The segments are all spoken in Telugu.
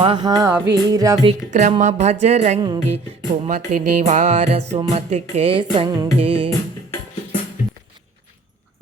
మహావీర విక్రమ భజరంగి కుమతి నివార సుమతి కేసంగి.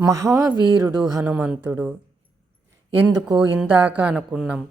మహావీరుడు హనుమంతుడు ఎందుకో ఇందాక అనుకున్నాం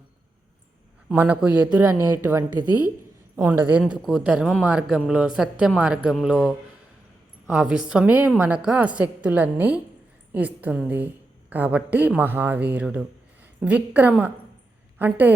మనకు ఎదురనేటువంటిది ఉండదు. ఎందుకు? ధర్మ మార్గంలో సత్య మార్గంలో ఆ విశ్వమే మనకు ఆ శక్తులన్నీ ఇస్తుంది. కాబట్టి మహావీరుడు. విక్రమ అంటే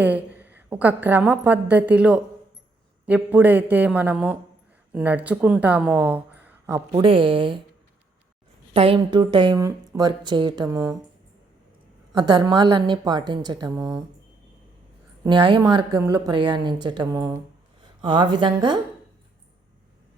ఒక క్రమ పద్ధతిలో ఎప్పుడైతే మనము నడుచుకుంటామో అప్పుడే టైం టు టైం వర్క్ చేయటము ఆ ధర్మాలన్నీ పాటించటము న్యాయ మార్గంలో ప్రయాణించటము ఆ విధంగా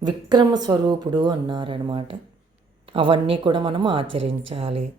విక్రమ స్వరూపుడు అన్నారనమాట అవన్నీ కూడా మనం ఆచరించాలి.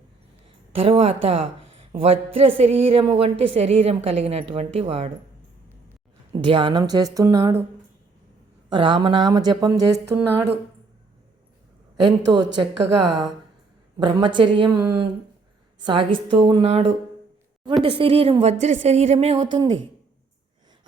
తర్వాత వజ్ర శరీరము వంటి శరీరం కలిగినటువంటి వాడు. ధ్యానం చేస్తున్నాడు. రామనామ జపం చేస్తున్నాడు. ఎంతో చక్కగా బ్రహ్మచర్యం సాగిస్తూ ఉన్నాడు. అటువంటి శరీరం వజ్ర శరీరమే అవుతుంది.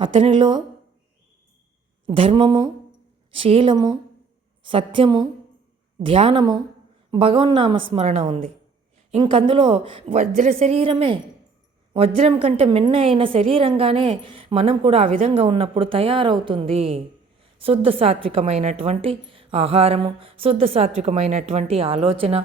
అతనిలో ధర్మము శీలము సత్యము ధ్యానము భగవన్నామస్మరణ ఉంది. ఇంకందులో వజ్ర శరీరమే వజ్రం కంటే మిన్న అయిన శరీరంగానే మనం కూడా ఆ విధంగా ఉన్నప్పుడు తయారవుతుంది. శుద్ధ సాత్వికమైనటువంటి ఆహారము శుద్ధ సాత్వికమైనటువంటి ఆలోచన.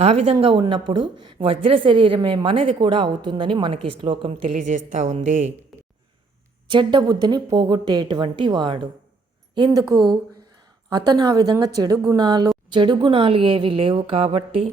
ఆ విధంగా ఉన్నప్పుడు వజ్ర శరీరమే మనది కూడా అవుతుందని మనకి శ్లోకం తెలియజేస్తూ ఉంది. చెడ్డ బుద్ధిని పోగొట్టేటువంటి వాడు. ఎందుకు అతను ఆ విధంగా చెడు గుణాలు చెడు గుణాలు ఏవి లేవు కాబట్టి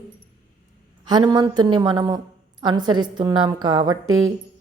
హనుమంతుణ్ణి మనము అనుసరిస్తున్నాం కాబట్టి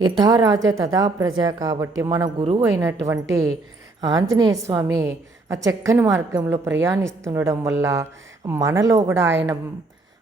యథారాజ తదా ప్రజ కాబట్టి మన గురువు అయినటువంటి ఆంజనేయ స్వామి ఆ చక్కని మార్గంలో ప్రయాణిస్తుండడం వల్ల మనలో కూడా ఆయన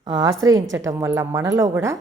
ఆశ్రయించటం వల్ల మనలో కూడా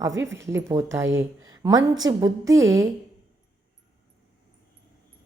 అవి వెళ్ళిపోతాయి. మంచి బుద్ధి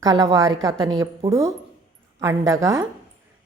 కలవారికి అతను ఎప్పుడూ అండగా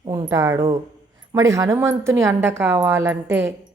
ఉంటాడు. మరి హనుమంతుని అండ కావాలంటే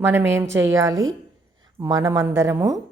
మనం ఏం చేయాలి? మనమందరము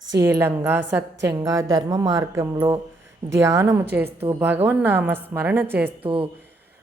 శీలంగా సత్యంగా ధర్మ మార్గంలో ధ్యానం చేస్తూ భగవన్నామ స్మరణ చేస్తూ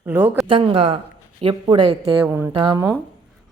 లోకితంగా ఎప్పుడైతే ఉంటామో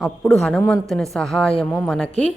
అప్పుడు హనుమంతుని సహాయము మనకి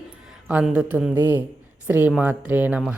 అందుతుంది. శ్రీమాత్రే నమ.